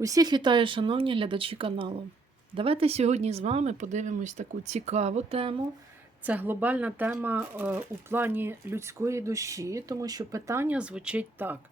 Усіх вітаю, шановні глядачі каналу. Давайте сьогодні з вами подивимось таку цікаву тему. Це глобальна тема е, у плані людської душі, тому що питання звучить так: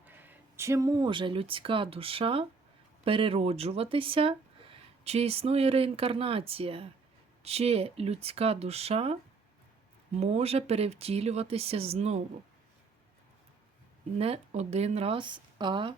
чи може людська душа перероджуватися, чи існує реінкарнація? Чи людська душа може перевтілюватися знову? Не один раз, а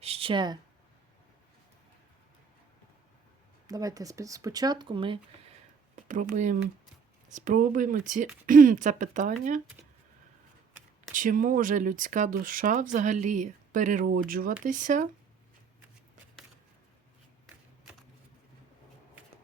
ще. Давайте спочатку ми спробуємо, спробуємо ці, це питання. Чи може людська душа взагалі перероджуватися?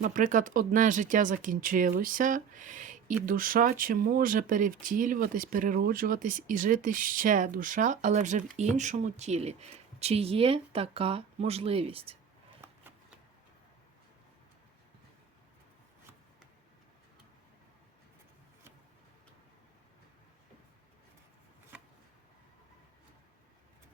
Наприклад, одне життя закінчилося, і душа чи може перевтілюватись, перероджуватись і жити ще душа, але вже в іншому тілі? Чи є така можливість?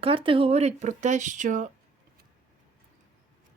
Карти говорять про те, що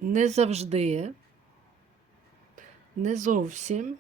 не завжди, не зовсім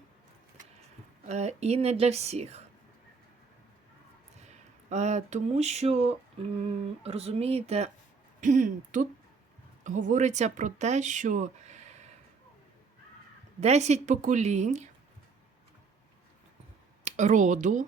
е, і не для всіх. Е, Тому що, розумієте, тут говориться про те, що 10 поколінь роду.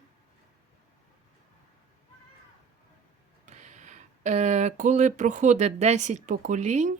Коли проходить 10 поколінь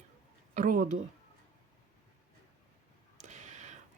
роду,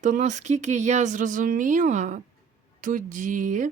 то наскільки я зрозуміла, тоді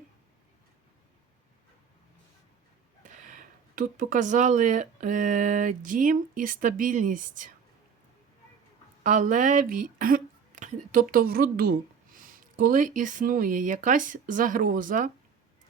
тут показали е, дім і стабільність, але ві- тобто в роду, коли існує якась загроза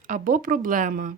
або проблема.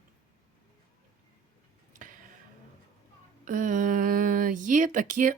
Е, є такі,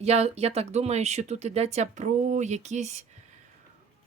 я, я так думаю, що тут йдеться про якісь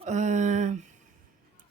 е,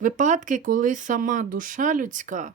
випадки, коли сама душа людська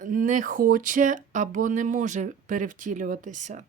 не хоче або не може перевтілюватися.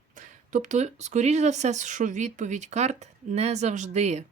Тобто, скоріш за все, що відповідь карт не завжди,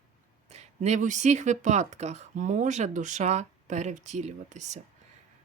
не в усіх випадках може душа перевтілюватися.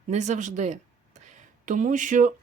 Не завжди. Тому що,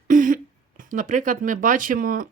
наприклад, ми бачимо,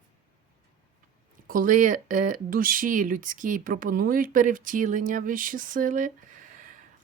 коли е, душі людській пропонують перевтілення вищі сили,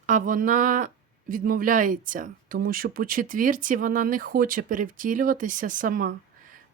а вона відмовляється, тому що по четвірці вона не хоче перевтілюватися сама.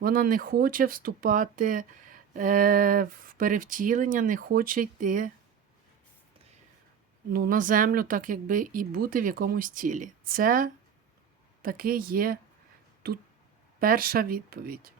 Вона не хоче вступати е, в перевтілення, не хоче йти ну, на землю, так якби і бути в якомусь тілі. Це таки є перша відповідь.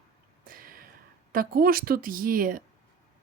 Також тут є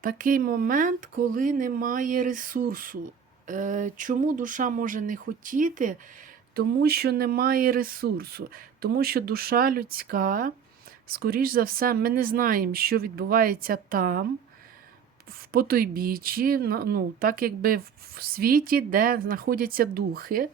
такий момент, коли немає ресурсу. Е, Чому душа може не хотіти? Тому що немає ресурсу, тому що душа людська, скоріш за все, ми не знаємо, що відбувається там, в потойбіччі, на- ну, так якби в світі, де знаходяться духи.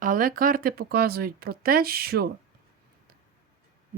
Але карти показують про те, що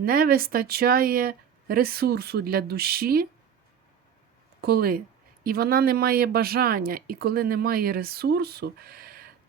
не вистачає ресурсу для душі, коли і вона не має бажання, і коли немає ресурсу,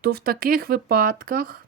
то в таких випадках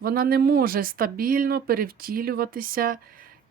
вона не може стабільно перевтілюватися.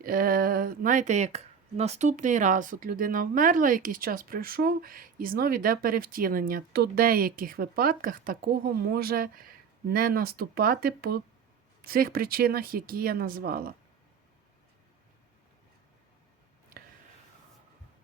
Е, знаєте, як наступний раз от людина вмерла, якийсь час пройшов, і знов іде перевтілення. То в деяких випадках такого може не наступати по цих причинах, які я назвала.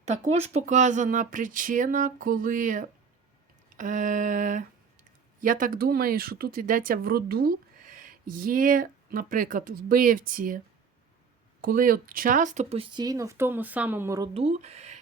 Також показана причина, коли, е, я так думаю, що тут йдеться в роду, є, наприклад, вбивці, коли от часто постійно в тому самому роду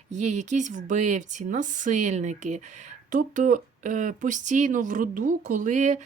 є якісь вбивці, насильники. Тобто е, постійно в роду, коли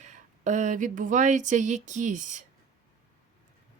відбуваються якісь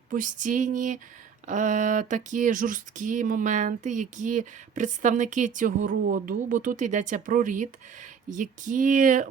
постійні е, такі жорсткі моменти, які представники цього роду, бо тут йдеться про рід, які.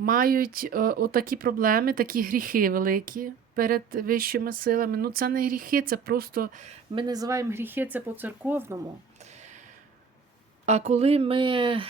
Мають е, отакі проблеми, такі гріхи великі перед вищими силами. Ну, це не гріхи, це просто ми називаємо гріхи це по-церковному. А коли ми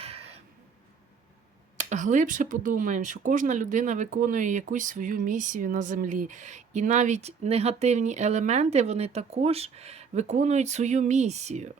глибше подумаємо, що кожна людина виконує якусь свою місію на землі, і навіть негативні елементи вони також виконують свою місію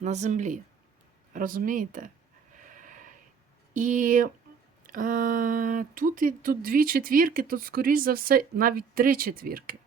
на землі. Розумієте? І е, тут, тут дві четвірки, тут, скоріш за все, навіть три четвірки.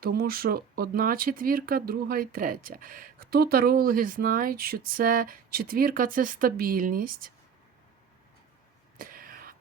Тому що одна четвірка, друга і третя. Хто тарологи знають, що це четвірка це стабільність.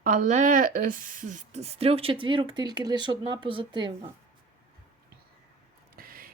Але е, з, з трьох четвірок тільки лише одна позитивна.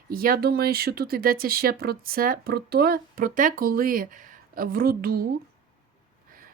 Я думаю, що тут йдеться ще про це, про те, про те коли в роду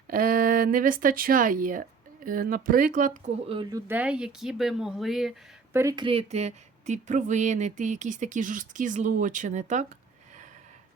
е, не вистачає, е, наприклад, е, людей, які би могли перекрити ті провини, ті якісь такі жорсткі злочини, так?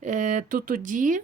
Е, то тоді,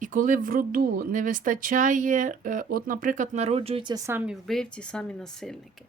і коли в роду не вистачає, е, от, наприклад, народжуються самі вбивці, самі насильники.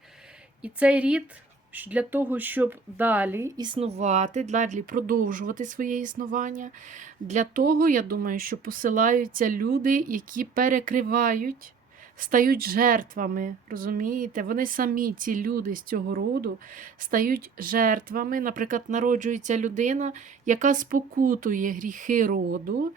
І цей рід для того, щоб далі існувати, далі продовжувати своє існування, для того, я думаю, що посилаються люди, які перекривають, стають жертвами. Розумієте? Вони самі, ці люди з цього роду, стають жертвами. Наприклад, народжується людина, яка спокутує гріхи роду.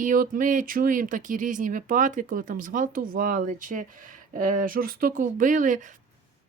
І от ми чуємо такі різні випадки, коли там зґвалтували чи е, жорстоко вбили.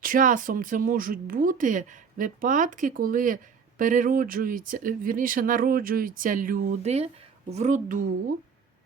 Часом це можуть бути випадки, коли перероджуються, е, вірніше, народжуються люди в роду,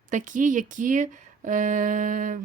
такі, які е,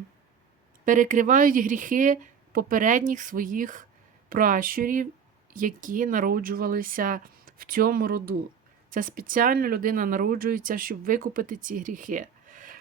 перекривають гріхи попередніх своїх пращурів, які народжувалися в цьому роду. Це спеціально людина народжується, щоб викупити ці гріхи,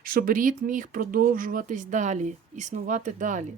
щоб рід міг продовжуватись далі, існувати далі.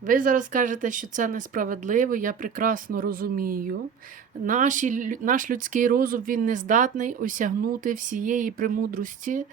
Ви зараз кажете, що це несправедливо, я прекрасно розумію. Наші, наш людський розум він не здатний осягнути всієї премудрості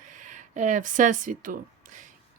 е, Всесвіту.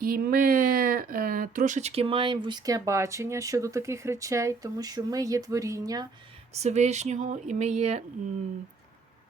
І ми е, трошечки маємо вузьке бачення щодо таких речей, тому що ми є творіння Всевишнього, і ми є м,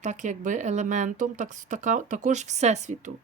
так, якби елементом, так, така, також Всесвіту.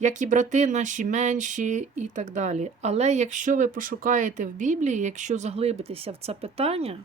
Як і брати наші менші і так далі. Але якщо ви пошукаєте в Біблії, якщо заглибитеся в це питання,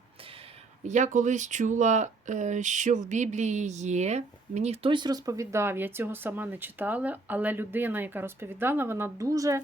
я колись чула, е, що в Біблії є. Мені хтось розповідав, я цього сама не читала, але людина, яка розповідала, вона дуже е,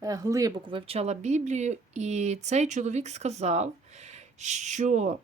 глибоко вивчала Біблію, і цей чоловік сказав, що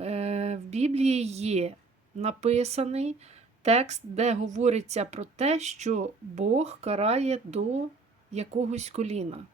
е, в Біблії є написаний текст, де говориться про те, що Бог карає до якогось коліна.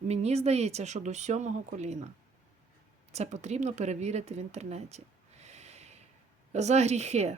Мені здається, що до сьомого коліна. Це потрібно перевірити в інтернеті. За гріхи.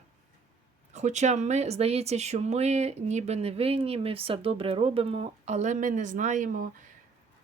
Хоча ми, здається, що ми ніби не винні, ми все добре робимо, але ми не знаємо,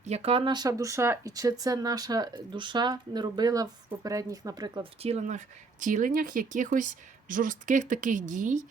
яка наша душа, і чи це наша душа не робила в попередніх, наприклад, втіленнях, втіленнях якихось жорстких таких дій.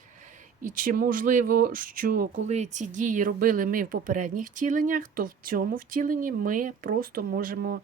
І чи можливо, що коли ці дії робили ми в попередніх втіленнях, то в цьому втіленні ми просто можемо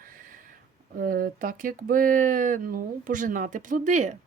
е, так якби ну, пожинати плоди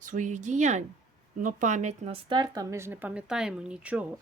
своїх діянь. Но пам'ять нас стерта, ми ж не пам'ятаємо нічого.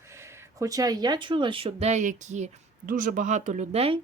Хоча я чула, що деякі дуже багато людей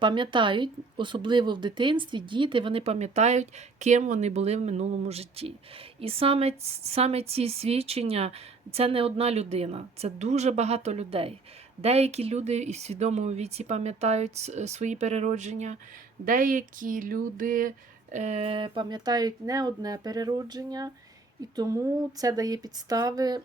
пам'ятають, особливо в дитинстві, діти вони пам'ятають, ким вони були в минулому житті. І саме, саме ці свідчення це не одна людина, це дуже багато людей. Деякі люди і в свідомому віці пам'ятають свої переродження, деякі люди е, пам'ятають не одне переродження, і тому це дає підстави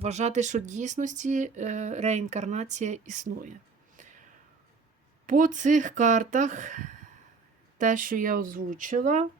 вважати, що в дійсності е, реінкарнація існує. По цих картах, те, що я озвучила,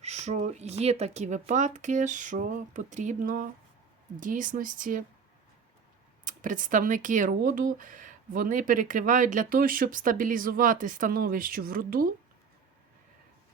що є такі випадки, що потрібно в дійсності представники роду вони перекривають для того, щоб стабілізувати становище в роду,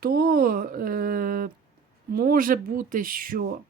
то е, може бути, що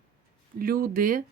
люди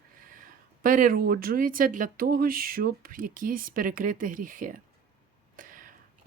перероджуються для того, щоб якісь перекрити гріхи.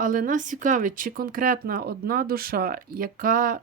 Але нас цікавить, чи конкретна одна душа, яка,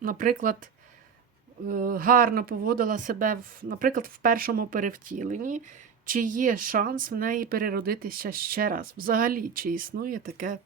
наприклад, е, гарно поводила себе, наприклад, в першому перевтіленні, чи є шанс в неї переродитися ще раз? Взагалі, чи існує таке?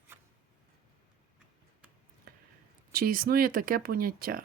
Чи існує таке поняття?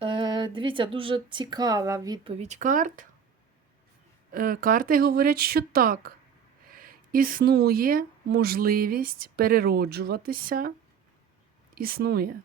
Е, дивіться, дуже цікава відповідь карт. Е, карти говорять, що так. Існує можливість перероджуватися. Існує.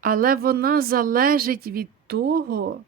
Але вона залежить від того,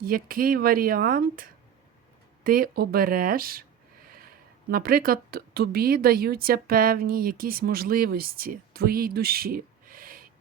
який варіант ти обереш. Наприклад, тобі даються певні якісь можливості твоїй душі.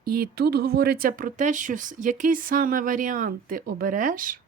І тут говориться про те, що який саме варіант ти обереш,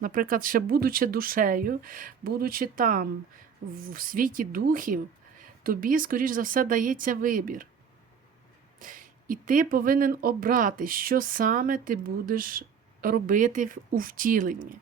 наприклад, ще будучи душею, будучи там, в світі духів, тобі, скоріш за все, дається вибір. І ти повинен обрати, що саме ти будеш робити у втіленні,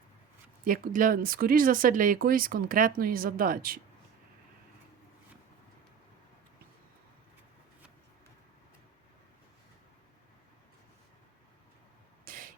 як для, скоріш за все, для якоїсь конкретної задачі.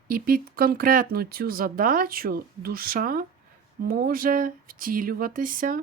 І під конкретну цю задачу душа може втілюватися,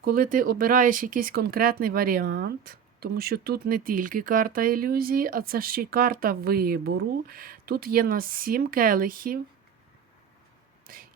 коли ти обираєш якийсь конкретний варіант, тому що тут не тільки карта ілюзії, а це ще й карта вибору. Тут є нас сім келихів.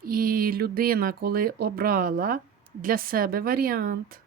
І людина, коли обрала для себе варіант,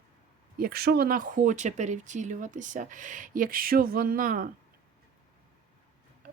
якщо вона хоче перевтілюватися, якщо вона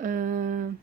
е,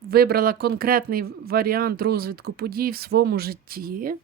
вибрала конкретний варіант розвитку подій в своєму житті,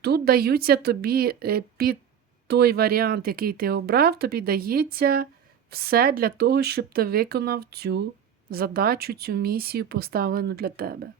тут даються тобі е, під той варіант, який ти обрав, тобі дається все для того, щоб ти виконав цю задачу, цю місію, поставлену для тебе.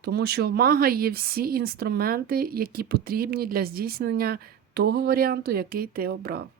Тому що в мага є всі інструменти, які потрібні для здійснення того варіанту, який ти обрав.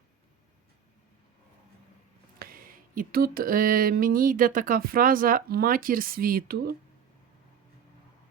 І тут е, мені йде така фраза матір світу.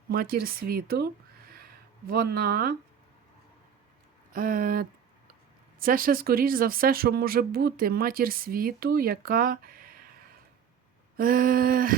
Матір світу, вона. Е, це ще, скоріш за все, що може бути матір світу, яка. Е,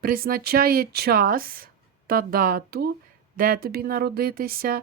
призначає час та дату, де тобі народитися.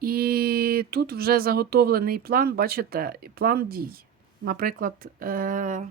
І тут вже заготовлений план, бачите, план дій. Наприклад, е,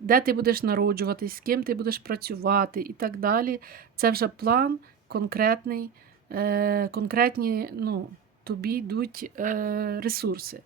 де ти будеш народжуватись, з ким ти будеш працювати і так далі. Це вже план конкретний, е, конкретні, ну, тобі йдуть е, ресурси.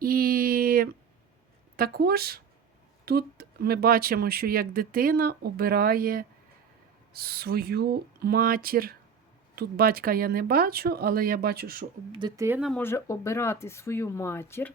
І також тут ми бачимо, що як дитина обирає свою матір. Тут батька я не бачу, але я бачу, що дитина може обирати свою матір.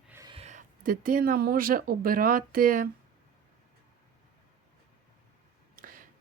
Дитина може обирати.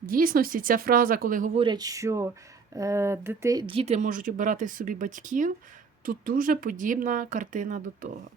Дійсності ця фраза, коли говорять, що е, діти можуть обирати собі батьків, тут дуже подібна картина до того.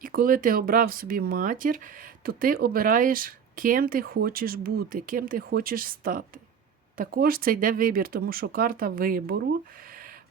І коли ти обрав собі матір, то ти обираєш, ким ти хочеш бути, ким ти хочеш стати. Також це йде вибір, тому що карта вибору,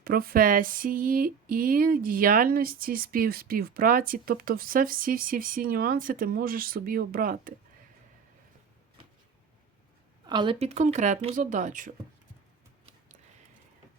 професії і діяльності, спів, співпраці, тобто все, всі, всі, всі нюанси ти можеш собі обрати. Але під конкретну задачу.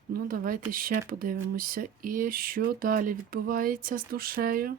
Ну, давайте ще подивимося. І що далі відбувається з душею?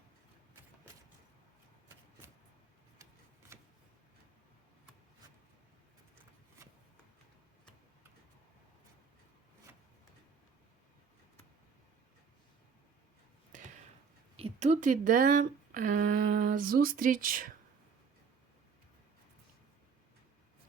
І тут іде е, зустріч.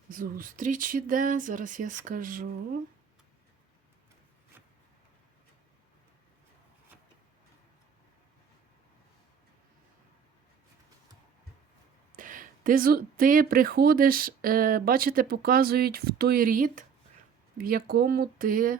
Зустріч іде, зараз я скажу. Ти, ти приходиш, е, бачите, показують в той рід, в якому ти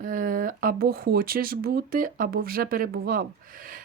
е, або хочеш бути, або вже перебував.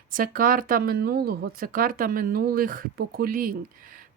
Це карта минулого, це карта минулих поколінь.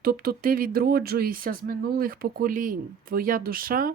Тобто ти відроджуєшся з минулих поколінь. Твоя душа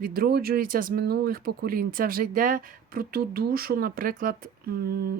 відроджується з минулих поколінь. Це вже йде про ту душу, наприклад,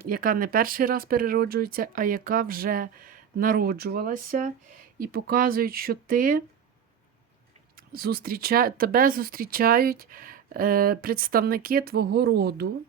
яка не перший раз перероджується, а яка вже народжувалася, і показують, що ти зустріча... тебе зустрічають е, представники твого роду.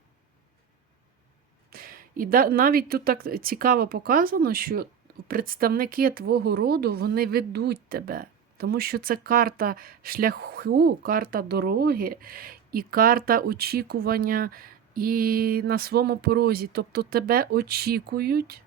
І навіть тут так цікаво показано, що представники твого роду вони ведуть тебе. Тому що це карта шляху, карта дороги і карта очікування і на своєму порозі. Тобто тебе очікують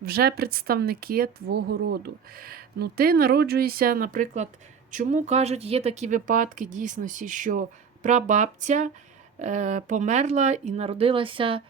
вже представники твого роду. Ну, ти народжуєшся, наприклад, чому кажуть, є такі випадки дійсності, що прабабця е, померла і народилася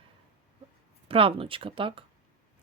правнучка, так?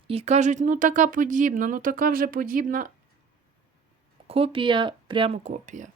І кажуть, ну така подібна, ну така вже подібна копія, прямо копія.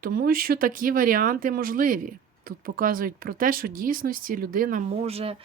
Тому що такі варіанти можливі. Тут показують про те, що дійсності людина може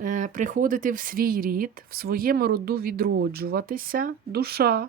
е, приходити в свій рід, в своєму роду відроджуватися, душа.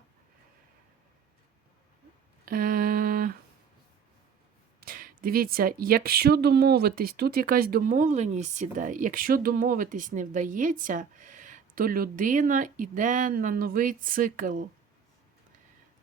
Дивіться, якщо домовитись, тут якась домовленість іде, якщо домовитись не вдається, то людина йде на новий цикл.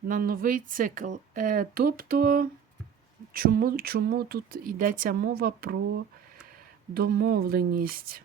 На новий цикл. Е, тобто, чому, чому тут йдеться мова про домовленість?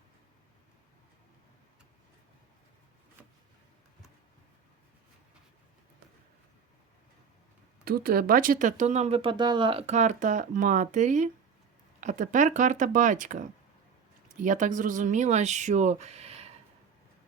Тут, е, бачите, то нам випадала карта матері, а тепер карта батька. Я так зрозуміла, що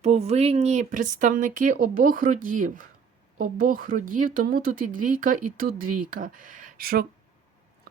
повинні представники обох родів, обох родів, тому тут і двійка, і тут двійка. Що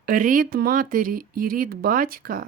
рід матері і рід батька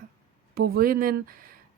повинен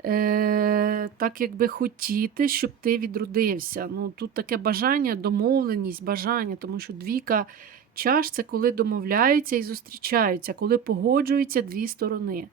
е, так якби хотіти, щоб ти відродився. Ну, Тут таке бажання, домовленість, бажання, тому що двійка чаш це коли домовляються і зустрічаються, коли погоджуються дві сторони.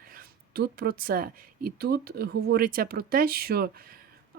Тут про це. І тут говориться про те, що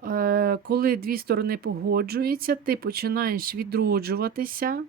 е, коли дві сторони погоджуються, ти починаєш відроджуватися,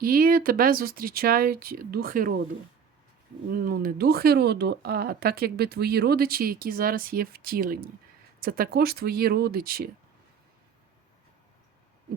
і тебе зустрічають духи роду. Ну, не духи роду, а так, якби твої родичі, які зараз є втілені. Це також твої родичі.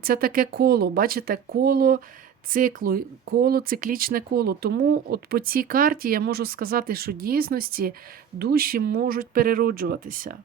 Це таке коло, бачите, коло циклу, коло, циклічне коло. Тому от по цій карті я можу сказати, що дійсності душі можуть перероджуватися.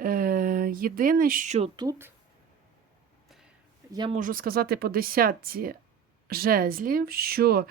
Е, єдине, що тут я можу сказати по десятці жезлів, що